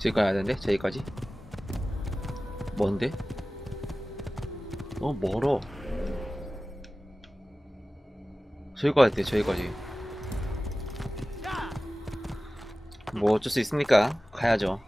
저기 가야 되는데? 저기까지? 뭔데? 어 멀어. 저기 가야 돼 저기까지. 뭐 어쩔 수 있습니까? 가야죠.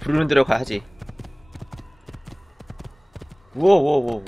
부르는 대로 가야지. 우와 우와 우와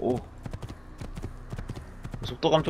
오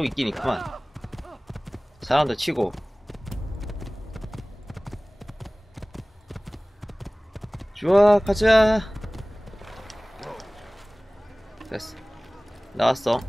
있긴 있구만. 사람도 치고. 좋아 가자. 됐어. 나왔어.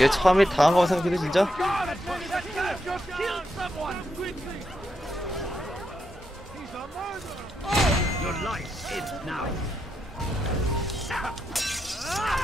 얘 처음에 당한 거 생각해도 진짜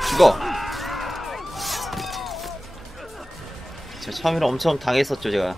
죽어. 제가 처음에는 엄청 당했었죠 제가.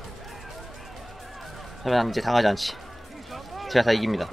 하면 이제 당하지 않지. 제가 다 이깁니다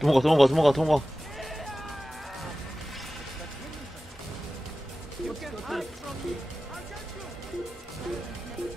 도망가 도망가 도망가 도망가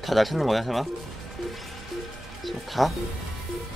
다 날 찾는 거야 설마? 다?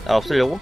나 없애려고?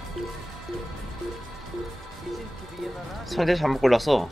상대 잘못 골랐어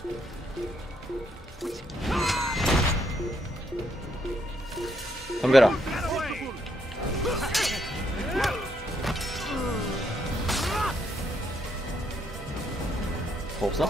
덤벼라 뭐 없어?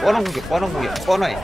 뻔한 공격 뻔한 공격 뻔해.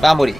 마무리.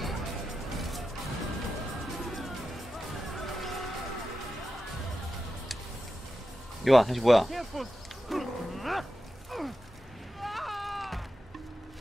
요한 다시 뭐야?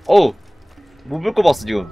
어우 못 볼 거 봤어 지금.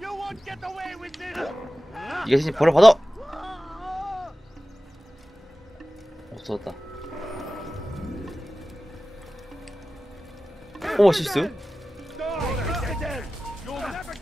Won't get away with this! 이게 진짜 벌을 받아! 없어졌다. 오 실수?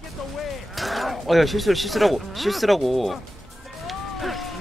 get away! 어야 실수를 실수라고 실수라고.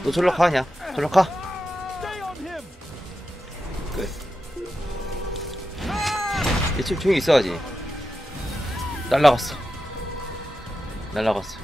너 절로 가 그냥. 절로 가. him! 얘 지금 조용히 있어야지 날라갔어 날라갔어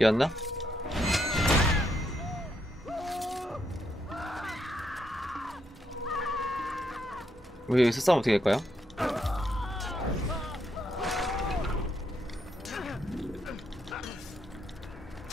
얘였나? 우리 여기서 싸움 어떻게 할까요?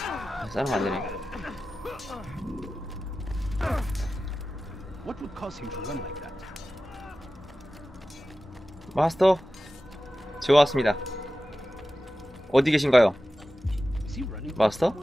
아, 싸움 안 되네 What would cause him to run like that? 마스터 좋았습니다 어디 계신가요? Is he running? 마스터?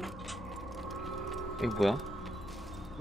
이거 뭐야?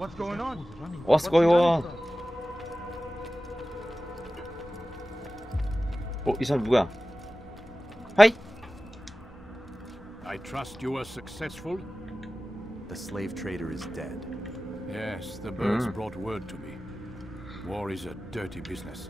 What's going on? What's going on? 어, 이 사람 누구야? 하이? I trust you were successful? The slave trader is dead. Yes, the birds Mm. brought word to me. War is a dirty business.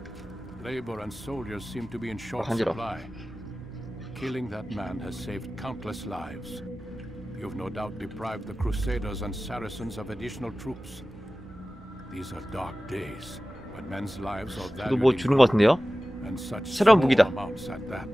Labor and soldiers seem to be in short 간지러워. supply. Killing that man has saved countless lives. You've no doubt deprived the Crusaders and Saracens of additional troops. These are dark days, but men's lives are 저도 valued 뭐 in 주는 것 같은데요? and such 새로운 small 무기다. amounts at that.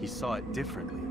He saw it differently.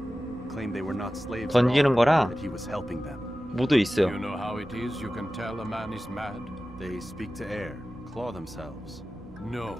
Claimed they were not slaves at 던지는 all, 거랑 that he was helping them. 무도 있어요 You know how it is you can tell a man is mad? They speak to air, claw themselves. No.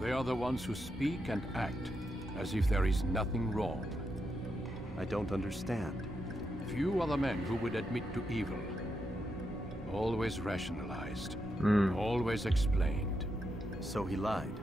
They are the ones who speak and act as if there is nothing wrong. I don't understand. Few are the men who would admit to evil. Always rationalized, 음 always explained. So he lied.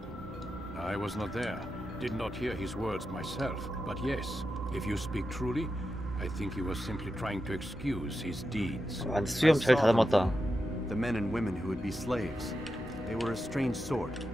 I was not there, did not hear his words myself, but yes, if you speak truly, I think he was simply trying to excuse his deeds. 아, 수염 잘 다듬었다. The men and women who would be slaves. They were a strange sort.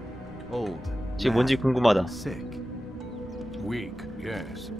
Old. 지금 뭔지 mad, 궁금하다. Sick. Weak, yes.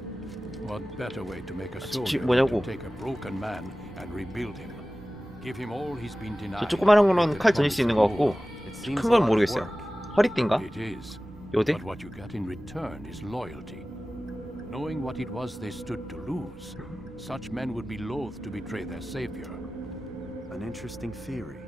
What better way to make a 지- soldier than 뭐냐고. to take a broken man and rebuild him? Give him all he's been denied. 저 조그마한 거는 with the 칼 던질 수 promise 있는 of 것 같고 It seems 큰 a 건 lot of 모르겠어요. work. 허리띠인가? It is. 요대? But what you get in return is loyalty. Knowing what it was they stood to lose, such men would be loath to betray their savior. An interesting theory.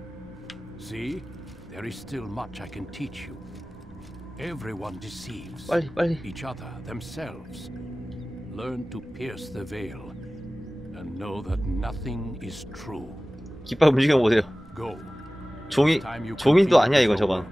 See? There is still much I can teach you. Everyone deceives. 빨리 빨리. Each other, themselves. Learn to pierce the veil and know that nothing is true. 깃발 움직여 보세요. Go. 종이 종이도 아니야 이거 저건.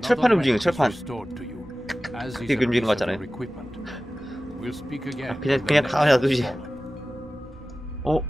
철판 움직이는 철판. a 움직이는 거 같잖아요. 아, 그냥- 그냥 가만히 놔두지. 어?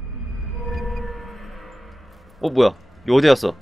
어 뭐야? 요대였어.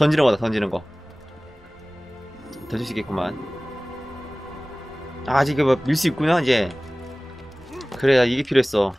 던지는 거다 던지는 거. 던질 수 있겠구만. 아, 아직 이거 밀 수 있구나 이제. 그래 이게 필요했어.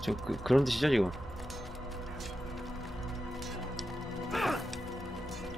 저 그, 그런 뜻이죠 지금.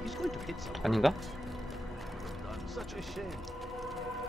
He's going to hit someone. 아닌가? Such a shame.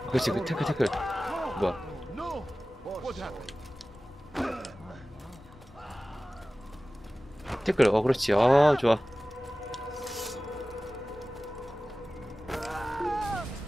그렇지 그 태클 태클. 뭐야? 태클. 어 그렇지. 아 좋아.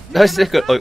nice 태클. 어.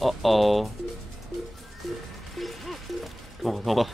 어 어. 도망가 도망가.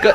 끝.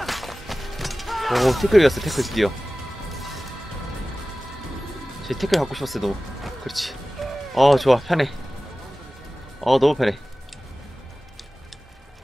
오 태클 이겼어 태클 드디어. 제 태클 갖고 싶었어 너무. 그렇지. 어 좋아 편해. 어 너무 편해.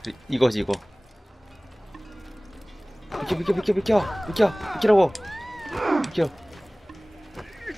이- 이거지 이거. 비켜 비켜 비켜 비켜 비켜 비키라고. 비켜.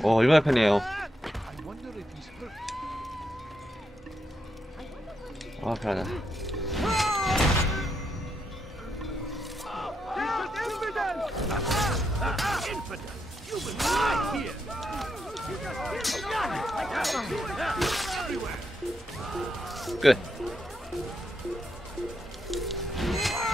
어 얼마나 편해요. I wonder if he's hurt. 아 편하다. 끝.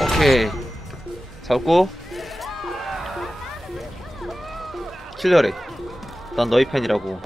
오케이. 잡고. 킬러래. 난 너희 팬이라고.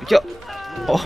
비켜. 어.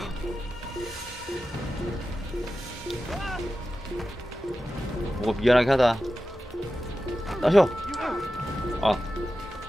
뭐가 미안하게 하다. 나셔.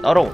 아, 나로.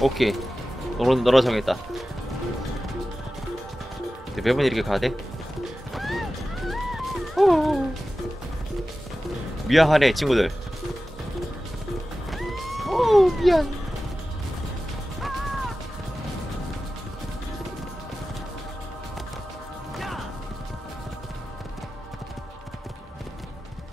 오케이. 너로 너로 정했다. 근데 매번 이렇게 가야 돼? 어. 미안하네 친구들. 어 미안.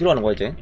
어디로 가는 거야 이제?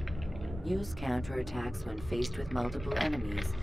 Use counterattacks when faced with multiple enemies.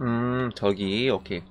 음 저기 오케이.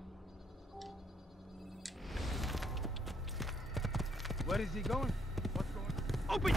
Where is he going? What's going on? Open!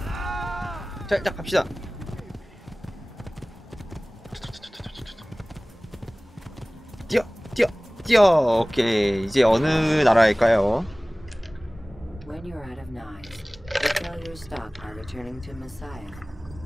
자, 자 갑시다. 뛰어, 뛰어, 뛰어. 오케이. 이제 어느 나라일까요? When you're out of knives, sell your stock by returning to Messiah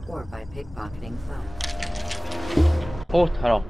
or by pickpocketing funds. 어, 달아.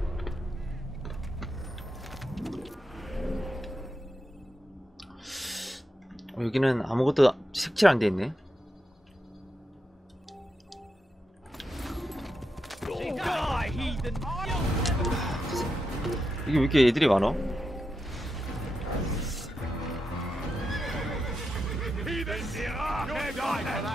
어, 여기는 아무것도 색칠 안 돼 있네. 이게 왜 이렇게 애들이 많어?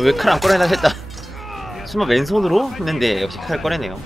왜 칼 안 꺼내나 했다. 설마 맨손으로 했는데 역시 칼 꺼내네요.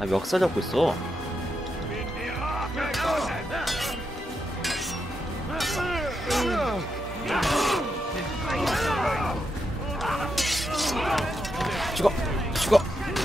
아 멱살 잡고 있어. 죽어, 죽어,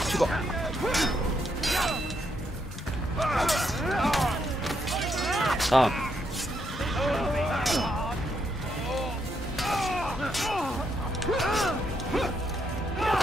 죽어. 다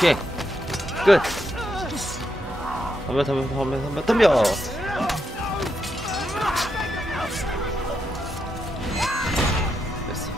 오케이. 끝. 덤벼 덤벼 덤벼 덤벼 덤벼. 됐어.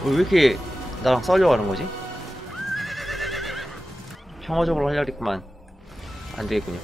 어, 왜 이렇게 나랑 싸우려고 하는 거지? 평화적으로 하려고 했구만. 안 되겠군요.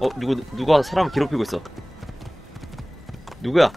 어 누구 누가 사람 괴롭히고 있어? 누구야?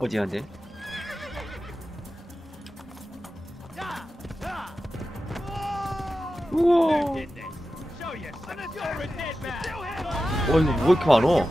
어디야 근데 우와. 와 이거 뭐 이렇게 많어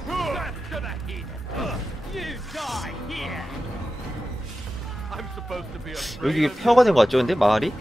여기 폐허가 된거 같죠 근데 마을이?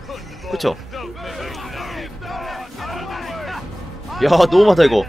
그쵸? 야 너무 많다 이거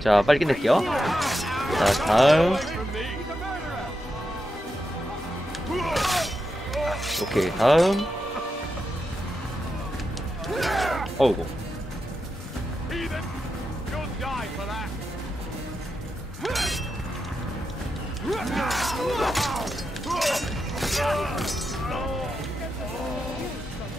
자 빨리 끝낼게요 자 다음 오케이 다음 that.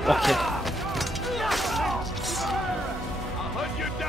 오케이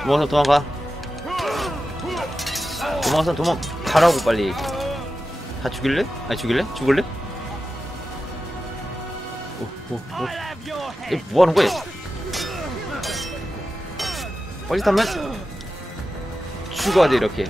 도망선 도망가 도망선 도망 가라고 빨리 다 죽일래? 아니 죽일래? 죽을래? 오, 오, 오. Your head. 얘 뭐하는 거야? 빨리 타면 죽어야 돼 이렇게.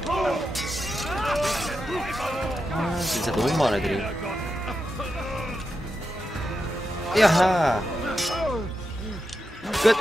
아 진짜 너무 많아 애들이. 야하. 끝.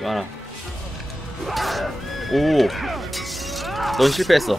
이거 하나 오 넌 실패했어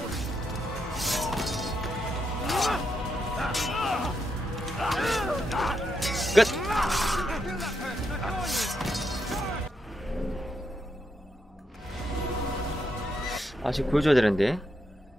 아직 보여줘야 되는데.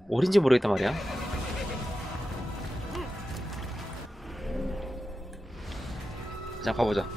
어딘지 모르겠단 말이야. 자 가보자.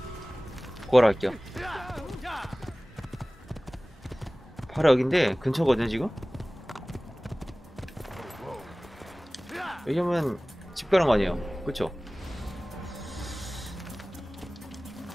구하러 갈게요. 바로 여긴데 근처거든요 지금? 여기 오면 집 가는 거 아니에요. 그쵸?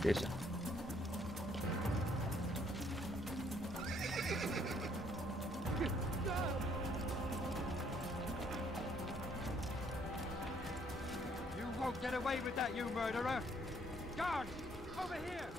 내자 get away with that, you murderer. Guards, over here.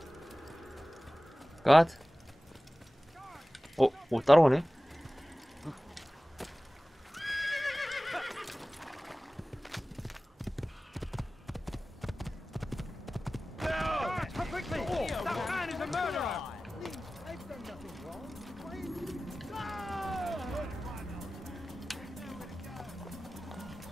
갓 어? 오 따라오네?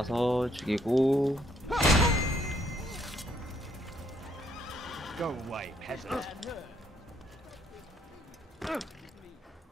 가가서 죽이고. Go away, peasant.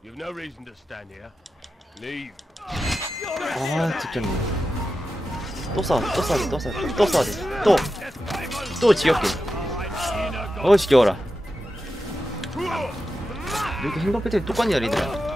You've no reason to stand here. Leave. 아 집혔네. 또 싸워 또 싸워 또 싸워 또 싸워. 돼또또 지겹게. 어 지겨워라. 이렇게 행동 패턴이 똑같냐 얘들아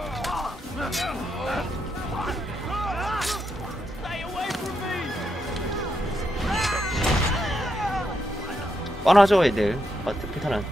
뻔하죠 애들. 마트 패턴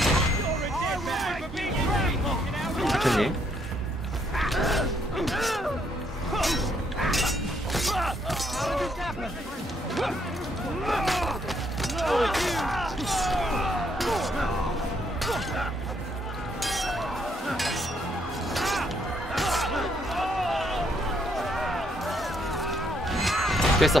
됐어.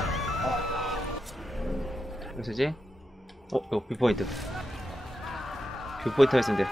그래서 이제 어 이거 viewpoint. viewpoint 했으면 돼.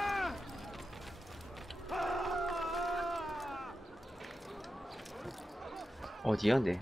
어디야, 근데?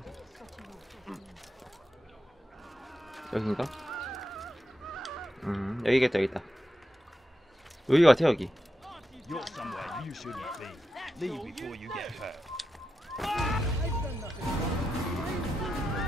여긴가? 음, 여기겠다, 여기 있다. 여기 같아, 여기.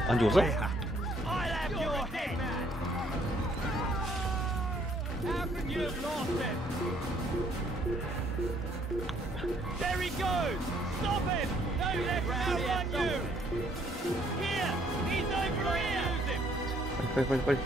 안 죽었어? There he goes! Stop him! Don't let him outrun you! Here! He's over here! Use him! 빨리, 빨리, 빨리.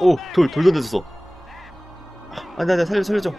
오, 돌, 돌 던졌어. 아, 나, 나 살려, 살려줘.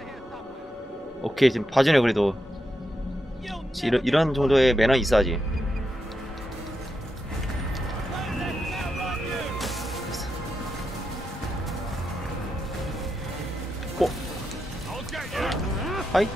오케이, 지금 봐주네, 그래도. 이런, 이런 정도의 매너 있어야지. 어, get you! 하이?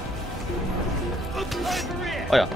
아야.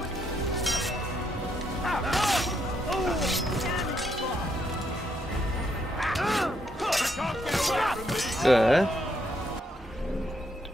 끝.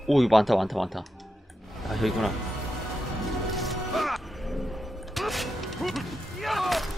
오, 이거 많다, 많다, 많다. 아, 여기구나.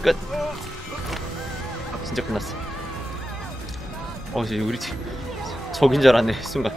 끝. 진짜 끝났어. 어, 이제 우리 팀. 적인 줄 알았네, 순간.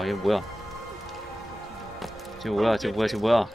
어, 야, 얘 뭐야? 쟤 뭐야, 쟤 뭐야, 쟤 뭐야?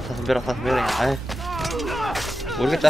다 덤벼라, 다 덤벼라. 아이. 모르겠다.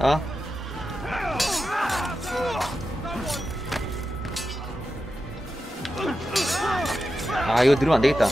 아? 아, 이거 누르면 안 되겠다.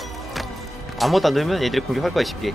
아무것도 안 누르면 얘들이 공격할 거야, 쉽게.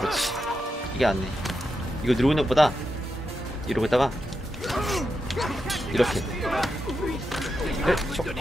그렇지. 이게 안 돼. 이거 누르고 있는 것보다, 이러고 있다가, 이렇게. 네, 촉, 촉.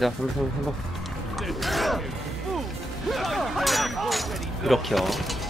자, 한 번, 한 번, 한 번. 이렇게요.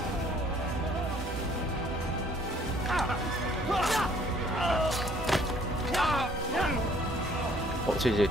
쟤 이제,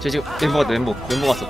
쟤 지금 멘붕 갔다, 멘붕, 멘붕 갔어.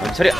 어, 차려!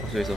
어, 저기서.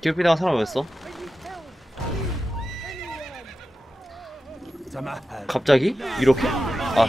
괴롭히다가 사람 어딨어? 갑자기? 이렇게? 아.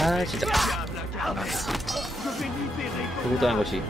아 진짜. 하는 것이.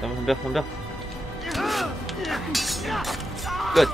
잠깐 덤벼, 덤벼. 끝,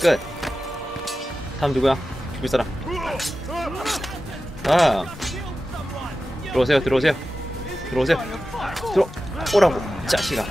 끝. 다음 누구야? 죽을 사람. 아, 들어오세요, 들어오세요, 들어오세요. 들어, 오라고, 이 자식아.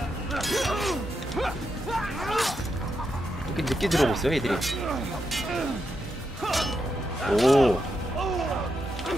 이렇게 늦게 들어오고 있어요, 애들이. 오.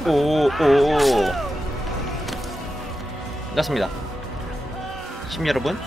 오, 오, 오. 끝났습니다. 심 여러분,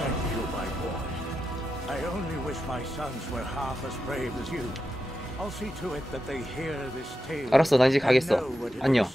알았어, 나 이제 가겠어. 안녕.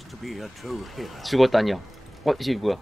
hero. 죽었다니요. 어, 이제 뭐야?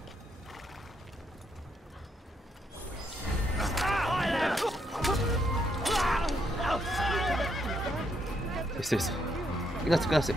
됐어, 됐어. 끝났어, 끝났어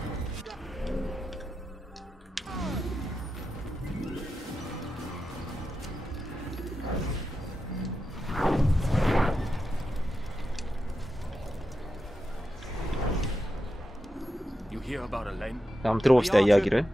요. You hear about Elaine? 한번 들어봅시다, 이야기를.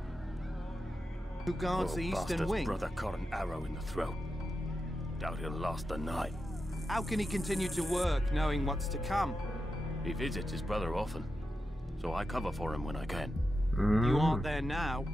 Who guards the Poor eastern bastard's wing? brother caught an arrow in the throat. Doubt he'll last the night. How can he continue to work knowing what's to come? He visits his brother often. so I cover for him when I can. You aren't 음. there now.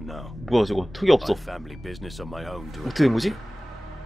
No. 뭐야 저거 턱이 없어. I've family business of my own to 어떻게 된 거지?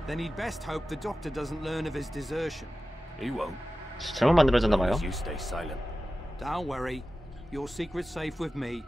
Then he'd best hope the doctor doesn't learn of his desertion. He won't. 잘못 만들어졌나 봐요. You stay silent. Don't worry. Your secret's safe with me.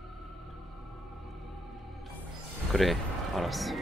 그래 알았어.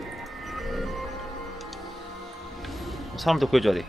사람 더 구해줘야 돼.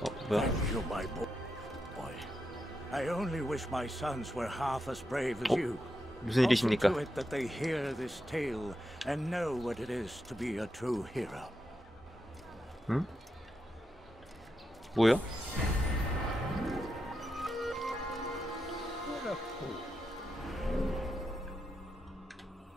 어 뭐야? Thank you, my bo- boy. I only wish my sons were half as brave as 어? you. 무슨 일이십니까? to it that they hear this tale and know what it is to be a true hero. 뭐요?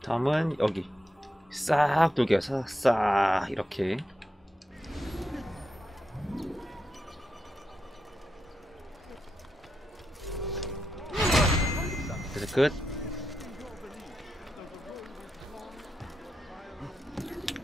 다음은 여기 싹 돌게요 싹 싹 이렇게 그래서 끝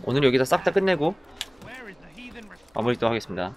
오늘 여기서 싹 다 끝내고 Where is the heathen res- 마무리 또 하겠습니다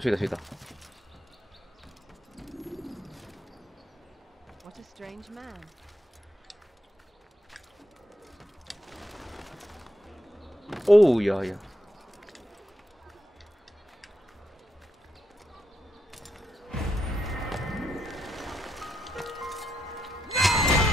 저기다 저기다 What a strange man. 오우 야야.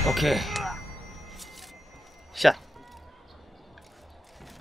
오케이. 샷.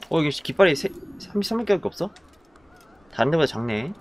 어, 이게 깃발이 33개밖에 없어? 다른 데보다 작네.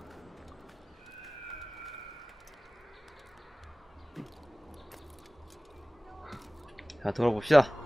자, 돌아봅시다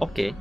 오. 오케이